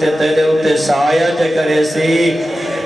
تے تیرے اتے سایہ چکرے سی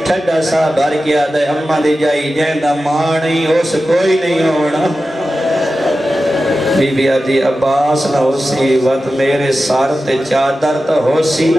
ٹھڈا سا بھر گیا دے اممہ دی جائی جیندہ مانی اس کوئی نہیں ہونا بی بی آدھی عباس نہ ہو سی وقت میرے سار تے چادر تا ہو سی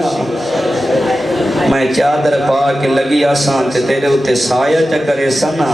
میں چادر پا کے لگی آسان تے تیرے اتے سایہ چکرے سنا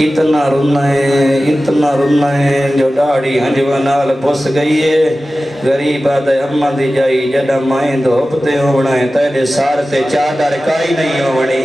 اتنا رنہ ہے اتنا رنہ ہے جو ڈاڑی ہنجوہ نال بس گئی ہے غریب آدھے اممہ دی جائی جڑا مائیں دھوپتے ہونا ہے تیرے سار تے چادر کائی نہیں ہونی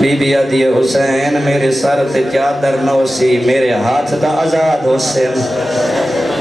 بی بی آدھی حسین میرے سر تے چادر نو سی میرے ہاتھ دا آزاد حسین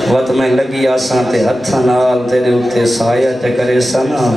وقت میں لگی آسان تے ہتھا نال تیرے اتے سایہ چکرے سنا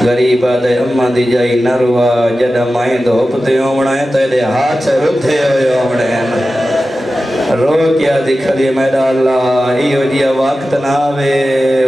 غریب آدھے اممہ دی جائی نروا جڑا مائیں دھوپتے ہونا ہے تیرے ہاتھ رکھتے ہوئے ہونے ہیں رو کیا دکھ لیے میرا اللہ ایو جیا وقت ناوے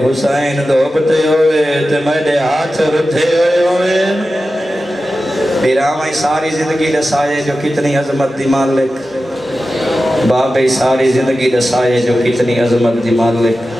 حسین دھوپتے ہوئے تے میرے ہاتھ رکھتے ہوئے ہوئے بیرامہ ساری زندگی دسائے جو کتنی عظمت دی مالک بابے ساری زندگی دسائے جو کتنی عظمت دی مالک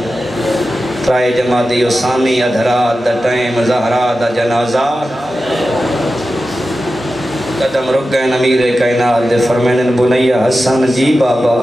ترائے جماعتی و سامی ادھرات دا ٹائم زہرات دا جنازہ۔ قدم رک گئے نمیر کائنات دے فرمینن بنیہ حسن جی بابا۔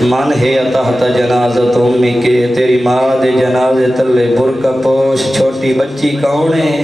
من ہے تحت جنازت امی کے، تیری ماں دے جنازے تلے برکا پوش۔ چھوٹی بچی کونے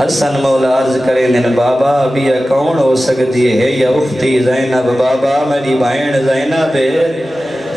حسن مولا عرض کرے دن بابا، بیا کون ہو سکتی ہے؟ یا اختی زینب بابا، میری بائن زینب ہے۔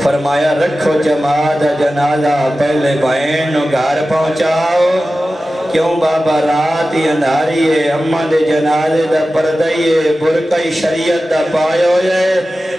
فرمایا رکھو جماعت جنازہ پہلے بہن گھر پہنچاؤ۔ کیوں بابا رات ہی اندھاری ہے اممہ دے جنازے دا پردائی ہے برکائی شریعت دا پایو ہے۔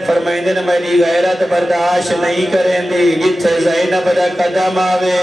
فرمائندن میری غیرت برداشت نہیں کریں دی، جتھے زینب دا قدم آوے،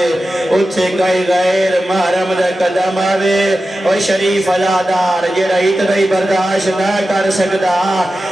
اتھے کئی غیر محرم دا قدم آوے۔ اور شریف عزادار جیڑا اتنا ہی برداشت نہ کر سکتا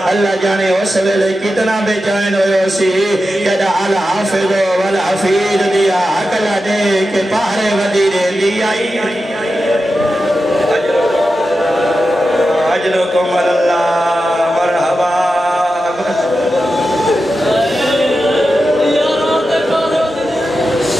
اللہ جانے اس ویلے کتنا بے چائن ہوئے سی جدا الحافظ والحفیظ دیا اجرکم اللہ مرحبا.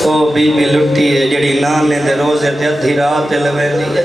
او بی بی لٹی ہے، جڑی نانے دے روزے تے ادھی رات لوے دی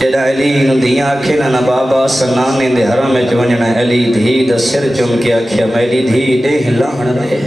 جڑا علی نو دیاں آکھے نا نا بابا سنانے دے حرم وچ ونجنا علی دھی دا سر چم کے آکھیا میری دھی دے لاہن دے۔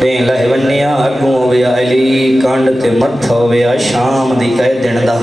دے لہ ونیا، اگوں ویا علی کانڈ تے متھ ہویا شام دی کہہ دن دا۔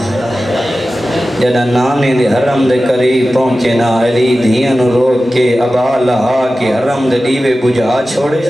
جڑا نانے دے حرم دے قریب پہنچے نا، علی دھیاں نو روک کے ابا لہا کے حرم دے دیوے بجھا چھوڑے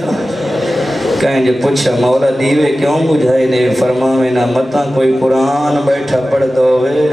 کہیں جو پوچھا، مولا دیوے کیوں بجھائے نے؟ فرماوے نا متا کوئی قرآن بیٹھا پڑھ دووے۔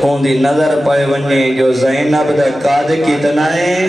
کون دی نظر پائے ونجے، جو زینب دا قاد کی تنائے۔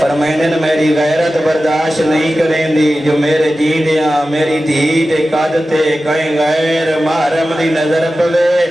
فرمائنے میری غیرت برداشت نہیں کریں دی۔ جو میرے جیدیاں میری دھی دے قاد تے کہیں غیر محرم دی نظر پوے۔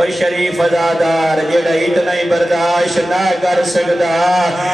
اور شریف ازادار جڑا اتنا ہی برداشت نہ کر سکتا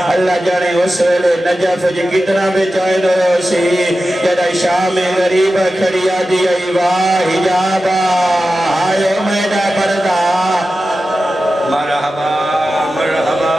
اللہ جانے اس ویلے نجف جی کتنا بے چائن ہو سی جڑا شام غریب کھڑیا دی ایوا حجابا آئیو میڈا پردہ مرحبا مرحبا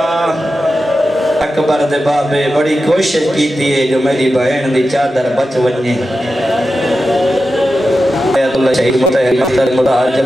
اکبر دے بابے بڑی کوشش کی تھی جو میری بہن دی چادر بچ ونجے شہید متحل مختل متحجل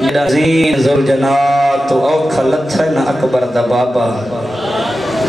میرا زین ذل جنات تو اوکھا لتھا ہے نا اکبر دا بابا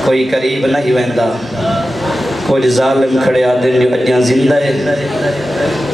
کوئی قریب نہیں ویندہ کوئی ظالم کھڑے آدن جو اجیاں زندہ ہے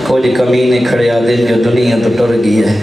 کوئی کمینے کھڑے آدن جو دنیا تو ٹر گئی ہے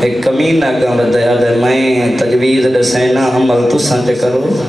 ایک کمینہ گم دیا دے میں تجویز دسینا عمل تو سنج کرو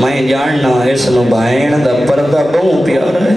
میں جاننا اس نو بائن دا پردہ بہوں پیار ہے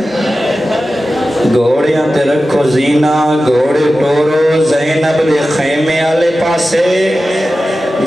گھوڑیاں تے رکھو زینہ گھوڑے ٹورو زینب دے خیمے آلے پاسے۔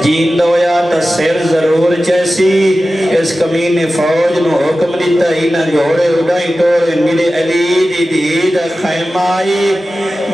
جیندو یا تا سر ضرور چیسی اس کمین فوج نو حکم دیتا ہی نہ گھوڑے اڑائی ٹورے، میرے علی دی دید خیمہ آئی۔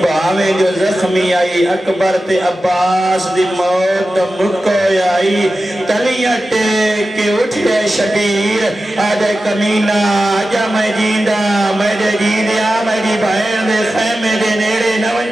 باہمیں جو زخمی آئی، اکبر تے عباس دی موت مکو آئی۔ تلیاں ٹیک کے اٹھ گئے شبیر۔ آدھے کمینہ، آجا میں جیندہ میں دے جیندیا میری جی بہن دے خیمے دے نیڑے نونجے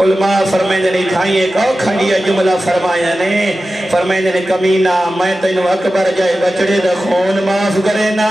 علماء فرمائیں نے کھائیں ایک اور کھڑیا جملہ فرمایا نے۔ فرمائیں نے کمینہ میں تینو اکبر جائے بچڑے دا خون معاف کرے نا۔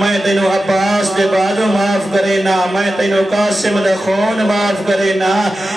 میں تینو عباس دے بازو معاف کرے نا۔ میں تینو قاسم دے خون معاف کرے نا۔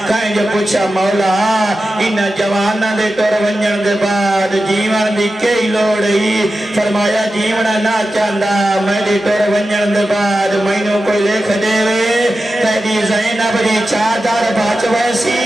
کہیں جو پوچھا، مولا ان جوانہ دے ٹور ونجن دے بعد جیون دی کئی لوڑی فرمایا جیون نہ چاندہ میں دی ٹور ونجن دے بعد میں نو کوئی لکھ دے وے۔ کہہ زینب دی چادر بچ ویسی۔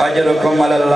اجرکم اللہ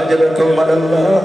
اجرکم اللہ۔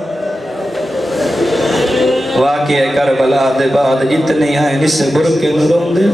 واقعہ کربلا دے بعد جتنی آئیں اس سے برکے نرون دے۔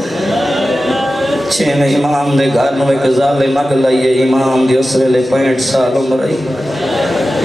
چھے امام دے گھر نو ایک ظالم اگ لائیے امام دی اسرے لے پینٹ سال عمر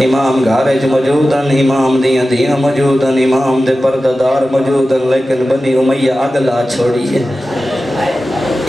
امام گھارے جو موجودن امام دیاں دیاں موجودن امام دے پرددار موجودن لیکن بنی امیہ اگ لا چھوڑیے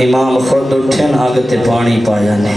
امام خود اٹھن آگ تے پانی پایا نے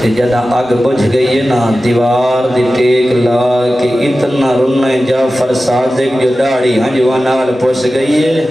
کہ جدہ آگ بجھ گئی ہے نا، دیوار دی ٹیک لا کہ اتنا رننے جعفر صادق جو داڑی ہنجوانال پوس گئی ہے۔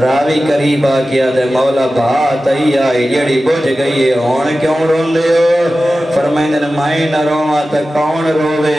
راوی قریب آکیا دے مولا بات آئی آئی، جڑی بجھ گئی ہے، ہون کیوں رون دے ہو؟ فرمائن دن میں نہ روا تا کون روے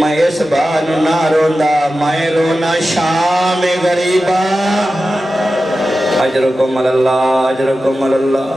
میں اس بات نہ روندا، میں رونا شام غریبا اجرکم اللہ اجرکم اللہ۔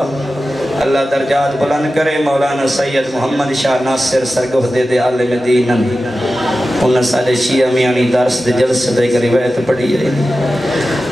اللہ درجات بلند کرے، مولانا سید محمد شاہ ناصر سرگف دے دے عالم دینن انہاں سارے شیعہ میانی درس دے جلس دے کر روایت پڑھی ہے۔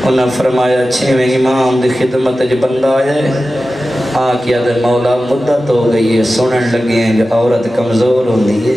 انہاں فرمایا، چھویں امام دی خدمت جو بندہ ہے۔ آکیا دے مولا مدت ہو گئی ہے، سنن لگے ہیں جو عورت کمزور ہوندی ہے۔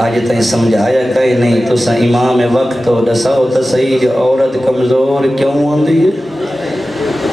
آج تہیں سمجھایا کہیں نہیں تو سا امام وقت ہو دساؤ تو صحیح جو عورت کمزور کیوں ہوندی ہے؟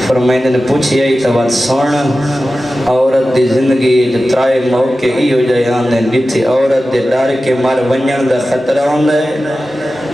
فرمائنے نے پوچھی آئی تو بات سوڑ عورت دی زندگی جو ترائے موقع ہی ہو جائے آنے جتھی عورت دے ڈار کے مار ونجن دا خطرہ ہوندہ ہے۔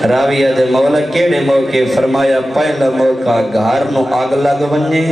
راویہ دے مولا کیڑے موقع فرمایا، پہلا موقع گھار نو آگ لگ ونجے۔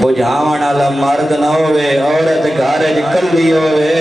بجھاون آلا مرد نہ ہوئے عورت گھارے جو کلی ہوئے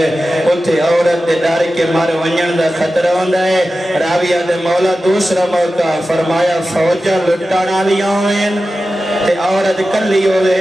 اتھے عورت دے ڈار کے مار ونجن دا خطرہ ہوندہ ہے راویہ دے مولا دوسرا موقع فرمایا فوجہ لٹانا لیا ہوئے تے عورت کلی ہوئے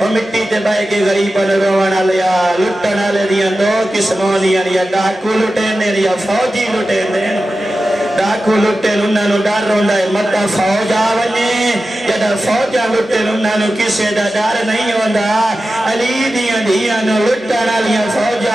وہ مٹی تے بائے کے غریبن روانا لیا لٹنا لے دیا دو قسموں دیا دیا ڈاکو لٹینے دیا فوجی لٹینے ڈاکو لٹے انہوں نے ڈر روندا ہے متا فوج آونے جدہ فوجا لٹے انہوں نے کسے دا ڈر نہیں ہوندا علی دیا دیا نو لٹنا لیا فوج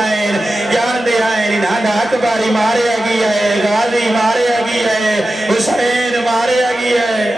آئیں جان انہاں دا اکباری مارے آگی ہے غازی مارے آگی ہے، حسین مارے آگی ہے۔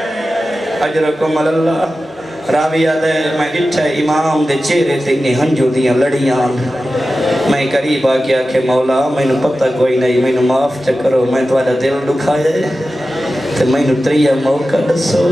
اجرکم اللہ۔ راویہ دے میں ڈٹھا امام دے چہرے تے انہیں ہنجو دیاں لڑیاں۔ میں قریب آکیا کہ مولا میں نو پتہ کوئی نہیں میں نو معاف چکرو میں توالا دل دکھایا تے میں نو تریہ موقع دسو۔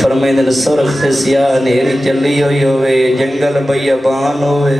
فرمائے دن سرخ سیاہ نیری چلی ہوئی ہوئے جنگل بیابان ہوئے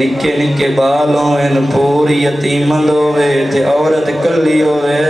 نکے نکے بالوں ان پوری یتیمند ہوئے تے عورت کلی ہوئے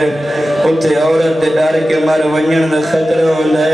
اتھے عورت دے ڈر کے مر ونجن دے خطر ہوندے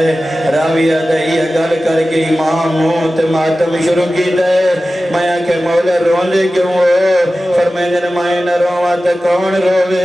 راویہ دے یہ گل کر کے امام ہوں تے ماتم شروع کی دے میں کہ مولا روندے کیوں ہو فرمائے دن میں نہ روا تے کون روے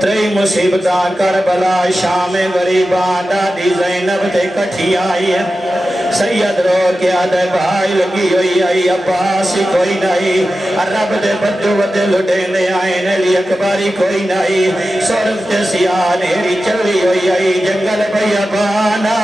تری مصیبتہ کربلا شام غریبان دادی زینب تے کٹھی آئی ہے سید رو کے آدھے بھائی لگی ہوئی آئی عباس کوئی نہیں۔ رب دے بدو ودے لٹے نے آئے نلی اکباری کوئی نہیں۔ سورف تے سیاہ نیری چلی ہوئی آئی، جنگل بھئی بانا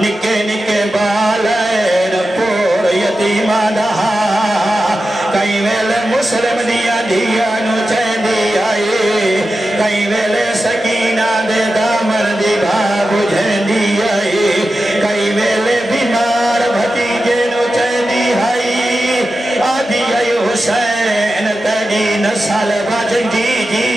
نکے نکے بالین پور یتیمانہ کئی ویلے مسلم دیا دیا نو چین دی آئی۔ کئی ویلے سکینہ دے دامر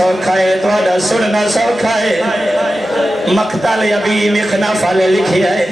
سوکھا ہے توڑا سننا سوکھا ہے مقتل ابھی مخنفہ لے لکھی ہے۔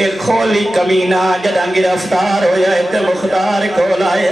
ایک کھولی کمینہ جدہ گرفتار ہو جائے تے مختار کھول آئے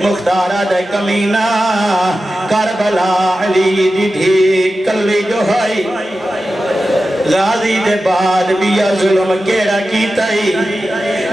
مختار آدھے کمینہ کربلا علی دی بھی کلی جو ہے۔ غازی دے بعد بیا ظلم کیڑا کیتا ہی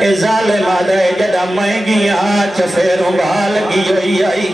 اے ظالم آدھے جدہ مہنگیاں چفیروں بھال کی ہوئی آئی۔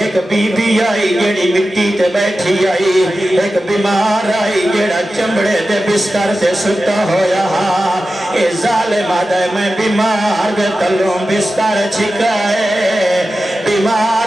ایک بی بی آئی جیڑی مٹی تے بیٹھی آئی ایک بیمار آئی جیڑا چمڑے دے بستر سے ستا ہویا ہاں اے ظالم آدھے میں بیمار دے تلوں بستر چھکائے بیمار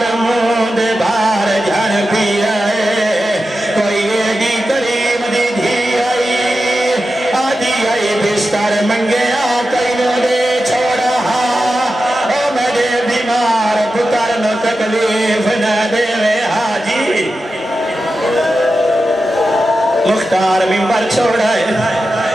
سرکار ممبر چھوڑائے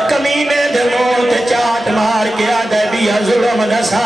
کمینے دے موت چاٹ مار کے آدھے بیا ظلم دسا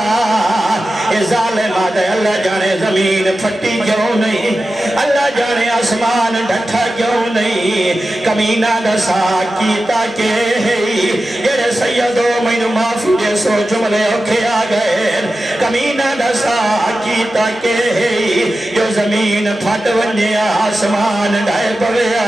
اے ظالم آدھے اللہ جانے زمین پھٹی کیوں نہیں؟ اللہ جانے آسمان ڈھٹا کیوں نہیں؟ کمینہ دسا کیتا کے ہی جڑے سیدو میں معافی دے سو جملے اوکھے آ گئے۔ کمینہ دسا کیتا کے ہی جو زمین پھٹ ونجے، آسمان ڈھائے پویا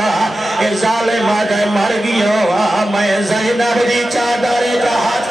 اے ظالم آدھے مر گیا میں زینب دی چادر کا ہاتھ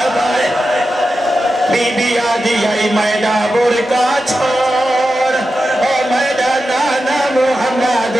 بائے بی بی آدھی آئی برکا چھوڑ او میڈا نانا محمد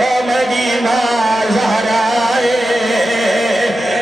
او میڈی ماں زہرائے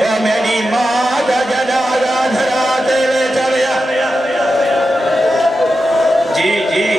او میڈی ماں دا جنازہ دھرا دلے چڑیا جی جی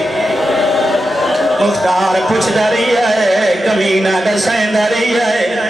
مختار پوچھ داری ہے کمینہ دسائن داری ہے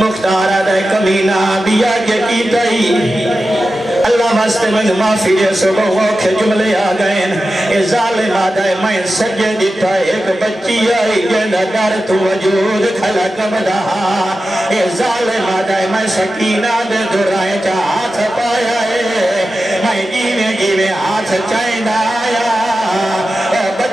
مختار دے کمینہ بیا کے کی دائی اللہ واسطے میں معافی دے سو بہت جملے آ گئے اے ظالم آدھائے میں سجے دیتا ایک بچی آئی جنہ در تو وجود خلق مدہا اے ظالم آدھائے میں سکینہ دے دورائیں چا ہاتھ پایا ہے میں جیوے جیوے ہاتھ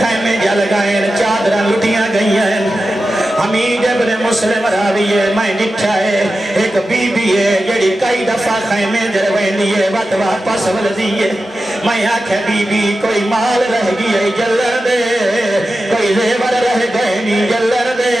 خیمے جل گئے چادرہ لٹیاں گئی ہیں. حمید ابن مسلم راویے میں نٹھا ہے. ایک بی بی ہے، جڑی کئی دفعہ خیمے دروین لیے وقت واپس ولدیے میں آکھے بی بی کوئی مال رہ گئی جلن دے. کوئی زیور رہ گئے، نہیں جلن دے.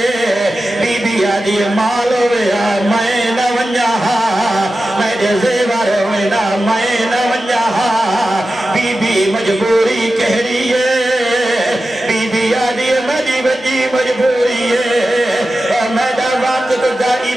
بی بی آدھی مال ہویا میں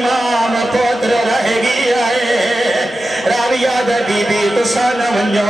امام پوتر رہ گیا ہے راویہ دا بی بی تو سانا ونجو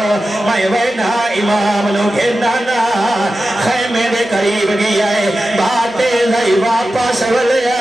میں وینا امام نو گھنانا خیمے دے قریب گیا ہے باتیں لائی واپس ولے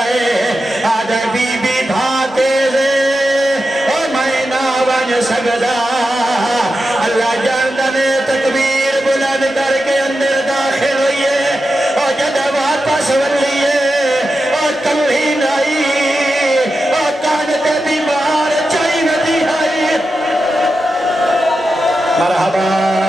مرحبا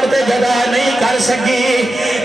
جڑی جدا نہیں کر سکی۔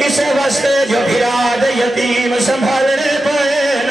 اسے واسطے جو بھراد یتیم سنبھالنے پین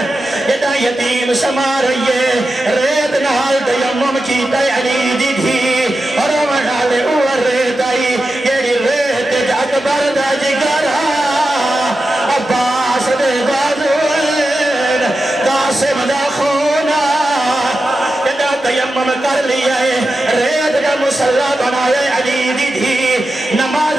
جدا یتیم سما رہیے ریت نال تیمم کی تے دی تھی۔ اور منالے اوور ریت آئی جڑی ریت اکبر دا جگرہ عباس دے بازوین قاسم دا خونا جدا تیمم کر لیا ہے، ریت کا مسلح بنائے علی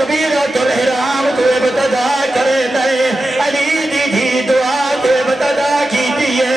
تکبیر تو الحرام تو ابتدا کرے دے علی دی تھی دعا تو ابتدا کی دیئے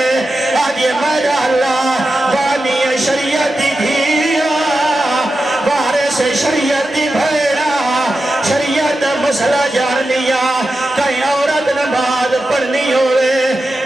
آج یہ میرا اللہ، بانی شریعت دی دھیا بارے شریعت دی بھیڑا شریعت مسئلہ جان لیا۔ کہیں عورت نماز پڑھنی ہوئے،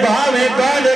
بھاوے گاڑ